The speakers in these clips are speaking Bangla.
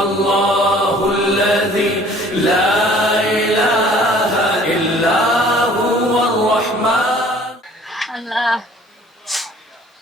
الله الذي لا إله إلا هو الرحمن আল্লাহ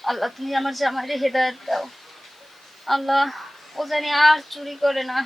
আল্লাহ তুমি আমার জামাইরে হেদায়ত দাও আল্লাহ ও জানি আর চুরি করে না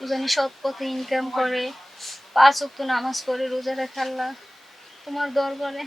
ও জানি সৎ পথে ইনকাম করে পাঁচ ওয়াক্ত নামাজ পড়ে রোজা রাখে আল্লাহ তোমার দরবারে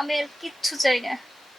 আমি আর কিচ্ছু চাই না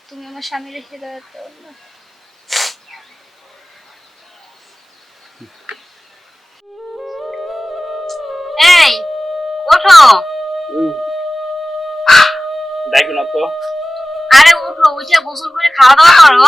তুমি আমার স্বামীর হেদায়ত দাও আল্লাহ দেখো না তো। আরে উঠো উঠে গোসল করে খাওয়া দাওয়া করো।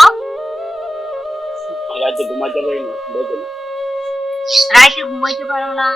রাজ্যে ঘুমাইতে পারি না দেখো না। রাইতে ঘুমাইতে পারো না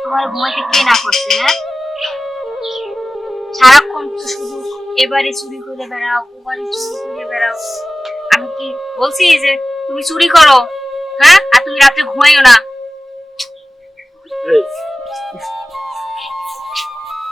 তোমার ঘুমাইতে কে না করছে হ্যাঁ? সারাক্ষণ তো শুধু এবারে চুরি করে বেড়াও ওবারে চুরি করে বেড়াও। আমি কি বলছি যে তুমি চুরি করো হ্যাঁ? আর তুমি রাতে ঘুমাইও না।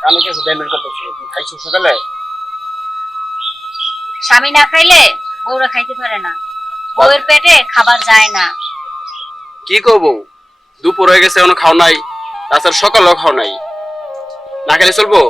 কাছে খাইছো সকালে? স্বামী না খাইলে বউরা খাইতে পারে না। বউয়ের পেটে খাবার যায় না। কি করব দুপুর হয়ে গেছে এখনও খাও নাই। তাছাড়া সকালেও খাও নাই। না খেলে চলবো?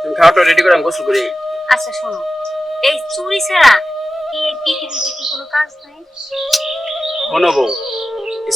তুমি খাওয়াটা রেডি করে আমি গোসল করি। আচ্ছা শোনো। এই চুরি ছাড়া কি পৃথিবীতে কি কোনো কাজ নাই? শোনো বউ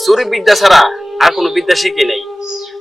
চুরি বিদ্যা ছাড়া আর কোনো বিদ্যা শিখি নাই।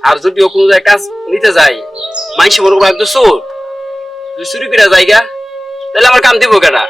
আর যদি ও কোনো জায়গায় কাজ নিতে যায় মাইসে মনে করব একদম চোর যদি চুরি করে জায়গা তাহলে আমার কাম দিব কেনা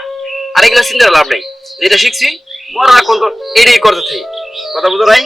আর এগুলো চিন্তা লাভ নেই। যেটা শিখছি মরা এখন তো এটাই করতে থাকি। কথা বুঝো নাই?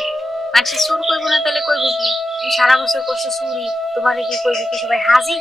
মানুষে চুর করব না তাহলে কইব কি? তুমি সারা বছর করছ চুরি তোমার কি কইবে কি সবাই হাজি?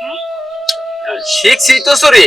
হ্যাঁ? শিখছি তো চুরি।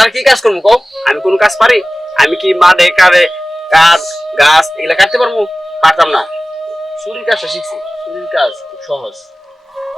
আর কি কাজ করব কও? আমি কোন কাজ পারি? আমি কি মাঠে কারে কাঠ গাছ এগুলা কাটতে পারব? পারতাম না। চুরির কাজটা শিখছি। চুরির কাজ খুব সহজ।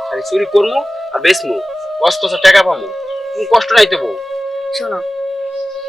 খালি চুরি করব আর বেচমু কষ্ট আছে টাকা পাবো কোনো কষ্ট নাই তো বউ? শোনো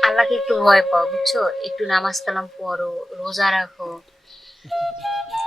আল্লাহকে একটু ভয় পাও বুঝছ? একটু নামাজ কালাম পড়ো রোজা রাখো।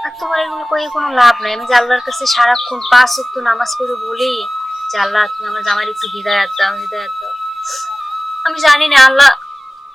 আর তোমার এগুলো কোনো লাভ নাই। আমি যে আল্লাহর কাছে সারাক্ষণ পাঁচ ওয়াক্ত নামাজ পড়ে বলি যে আল্লাহ তুমি আমার একটু হৃদায়ত দাও হৃদায়ত দাও। আমি জানি না আল্লাহ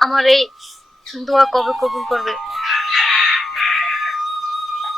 আমার এই দোয়া কবে কবুল করবে।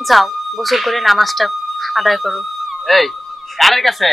যাও গোসল করে নামাজটা আদায় করো। এই কারের কাছে?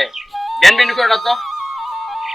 ব্যান ব্যান করে তো।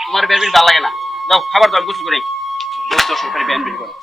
তোমার ব্যান ব্যান ভালো লাগে না। যাও খাবার দাও গোসল করে দোস্ত সরকারি ব্যান ব্যান করে।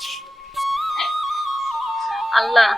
আল্লাহ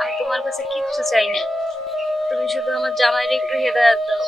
আমি তোমার কাছে কিচ্ছু চাই না। তুমি শুধু আমার জামাইয়ের একটু হেদায়াত দাও।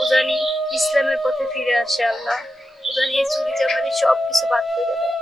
ও জানি ইসলামের পথে ফিরে আসে আল্লাহ। ও জানি এই চুরি চামারি সব কিছু বাদ করে দেয়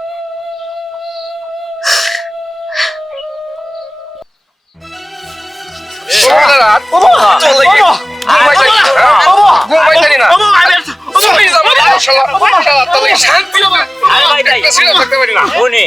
শুনে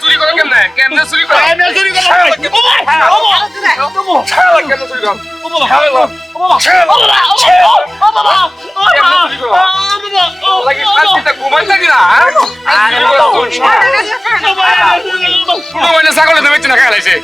চুরি করো। কেমনে কেমনে চুরি করো ছাগলে তো বেচে না খাইছে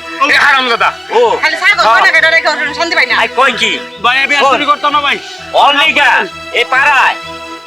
হারাম দাদা। ও। খালি ছাগল কয়টা কেটে রেখে শান্তি পাই না। আই কই কি? ভাই আমি আর চুরি না ভাই। এ পাড়ায়।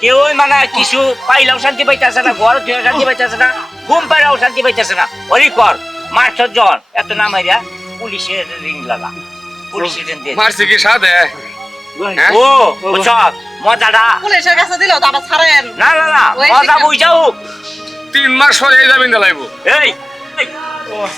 কেউ মানে কিছু পাইলেও শান্তি পাইতেছে না ঘর ধুয়ে শান্তি পাইতেছে না ঘুম পাড়াও শান্তি পাইতেছে না। ওরি কর মার্চ জন এত নাম হাইরা পুলিশের রিং লাগা। পুলিশের মারছি কি সাথে হ্যাঁ? ও বুঝছ মজাটা। পুলিশের কাছে দিলেও তো আবার ছাড়েন। না না না মজা বুঝাও তিন মাস পরে এই যাবেন দিলাইব। এই এই,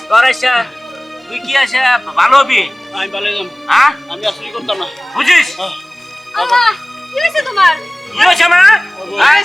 তোর এসে তুই কি আছে? ভালো হবি? আমি ভালো যাম। হ্যাঁ? আমি চুরি করতাম না। বুঝিস? আল্লাহ কি হয়েছে তোমার? কি হয়েছে মা? হ্যাঁ।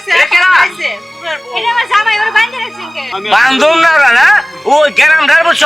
আমার জামাই ওর বাইন্ধে রাখছেন কে আমি বান্ধব না ওরা না? ও গ্রাম ধার বুঝছ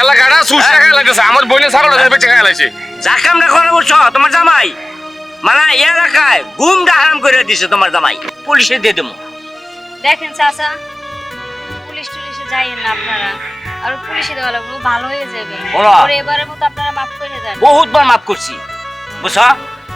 এলাকাটা সুসা খাই লাগতেছে আমার বোনের ছাগল বেচে খাই লাগছে জাকাম রাখো না বুঝছ তোমার জামাই? মানে এলাকায় গুমটা হারাম করে দিছে তোমার জামাই। পুলিশে দিয়ে দেবো। দেখেন চাচা পুলিশ টুলিশে যাইয়েন না আপনারা। আর পুলিশে দেওয়া লাগবে ভালো হয়ে যাবে। ওরা। এবারের মতো আপনারা মাফ করে দেন। বহুতবার মাফ করছি। বুঝছ?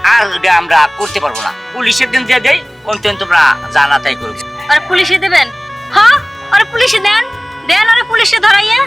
আর এটা আমরা করতে পারব না। পুলিশের দিন দিয়ে দেই অন্তত তোমরা জানা তাই করবে আর পুলিশে দেবেন? হ্যাঁ? আর পুলিশে দেন? দেন আর পুলিশে ধরাইয়া।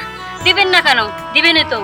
দিবেন না কেন? দিবেন তো।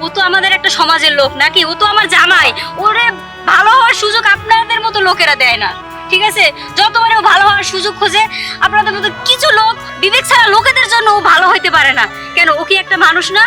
ও তো আমাদের একটা সমাজের লোক নাকি? ও তো আমার জামাই। ওরে ভালো হওয়ার সুযোগ আপনাদের মতো লোকেরা দেয় না, ঠিক আছে? যত মানে ভালো হওয়ার সুযোগ খোঁজে, আপনাদের মতো কিছু লোক, বিবেক ছাড়া লোকেদের জন্য ও ভালো হইতে পারে না। কেন, ও কি একটা মানুষ না?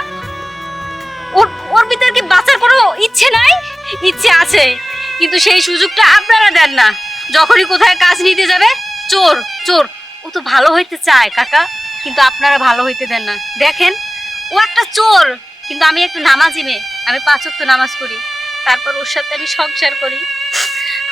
ওর ওর ভিতরে কি বাঁচার কোনো ইচ্ছে নাই? ইচ্ছে আছে, কিন্তু সেই সুযোগটা আপনারা দেন না। যখনই কোথায় কাজ নিতে যাবে, চোর চোর, ও তো ভালো হইতে চায় কাকা, কিন্তু আপনারা ভালো হইতে দেন না। দেখেন, ও একটা চোর, কিন্তু আমি একটা নামাজি মেয়ে, আমি পাঁচ ওয়াক্ত নামাজ পড়ি। তারপর ওর সাথে আমি সংসার করি।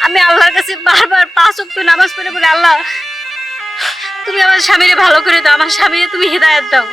আমি আল্লাহর কাছে বারবার পাঁচ ওয়াক্ত নামাজ পড়ে বলে, আল্লাহ, তুমি আমার স্বামীরে ভালো করে দাও, আমার স্বামীরে তুমি হেদায়ত দাও।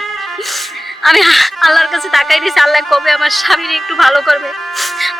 আমি আল্লাহর কাছে তাকাই দিয়েছি আল্লাহ কবে আমার স্বামীরে একটু ভালো করবে?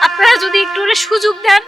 আপনারা যদি একটু ওরে সুযোগ দেন,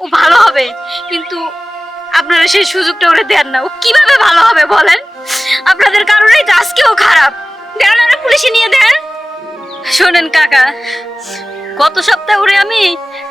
ও ভালো হবে, কিন্তু আপনারা সেই সুযোগটা ওরে দেন না। ও কীভাবে ভালো হবে বলেন? আপনাদের কারণেই তো আজকেও খারাপ। দেন ওরা পুলিশে নিয়ে দেন। শোনেন কাকা গত সপ্তাহে ওরে আমি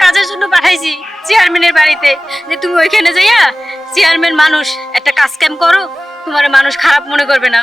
কাজের জন্য পাঠাইছি চেয়ারম্যানের বাড়িতে যে তুমি ওইখানে যাইয়া চেয়ারম্যান মানুষ একটা কাজ কাম করো, তোমার মানুষ খারাপ মনে করবে না।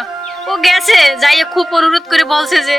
ও গেছে, যাইয়ে খুব অনুরোধ করে বলছে যে,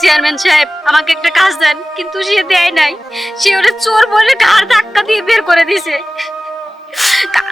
চেয়ারম্যান সাহেব, আমাকে একটা কাজ দেন। কিন্তু সে দেয় নাই। সে ওরে চোর বলে ঘাড় ধাক্কা দিয়ে বের করে দিছে।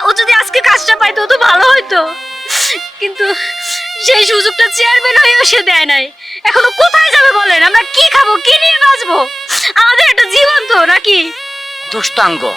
ও যদি আজকে কাজটা পাইতো তো ভালো হইতো। কিন্তু সেই সুযোগটা চেয়ারম্যান হয়েও সে দেয় নাই। এখনও কোথায় যাবে বলেন? আমরা কি খাব? কি নিয়ে বাঁচবো আমাদের একটা জীবন তো নাকি? দুষ্টাঙ্গ।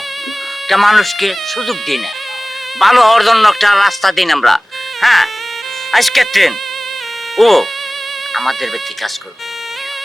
একটা মানুষকে সুযোগ দিই না। ভালো হওয়ার জন্য একটা রাস্তা দিন আমরা। হ্যাঁ? আজকে ট্রেন। ও আমাদের ব্যক্তি কাজ করবে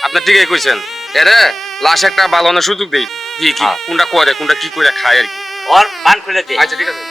আপনি ঠিকই কইছেন। এরে লাশ একটা বালানোর সুযোগ দেই। দিয়ে কি হ্যাঁ। কোনটা করে কোনটা কি করে খায় আর কি। ওর বান খুলে দে। আচ্ছা ঠিক আছে।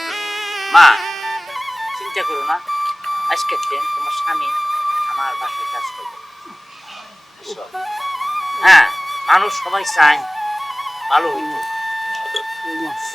মা চিন্তা করো না। আজকে ট্রেন তোমার স্বামী আমার বাসায় কাজ করবে। হ্যাঁ মানুষ সবাই চায় ভালো হইতো।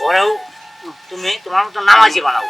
ওরাও তুমি তোমার মতো নামাজি ওঠো।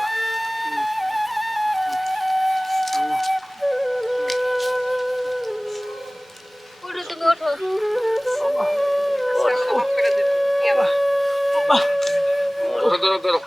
ধরো ধরো ধরো।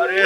আরে।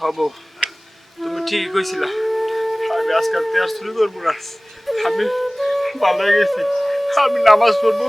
হব। তুমি ঠিকই কইছিলা। আমি আজকাল তেয়ার শুরু করব না। আমি ভালো গেছি। আমি নামাজ পড়ব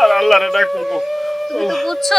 আর আল্লাহরে ডাক করব বুঝছ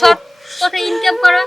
সৎ পথে ইনকাম করা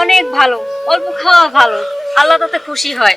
অনেক ভালো অল্প খাওয়া ভালো। আল্লাহ তাতে খুশি হয়।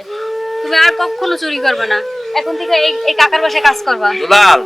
তুমি আর কখনো চুরি করবে না। এখন থেকে এই এই কাকার বাসায় কাজ করবা। দুলাল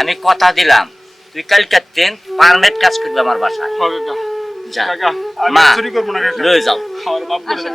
আমি কথা দিলাম। তুই কালকার ট্রেন পারমেট কাজ করবি আমার বাসায়। যা। মা লয়ে যাও।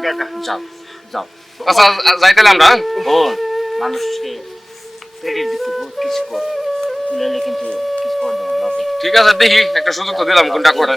দেন যাও যাও। আচ্ছা যাইতেলাম হ্যাঁ? বোন মানুষকে পেটের দিকে বহুত কিছু করে। কিন্তু কিছু করে ঠিক আছে দেখি একটা সুযোগ তো দিলাম কোনটা করে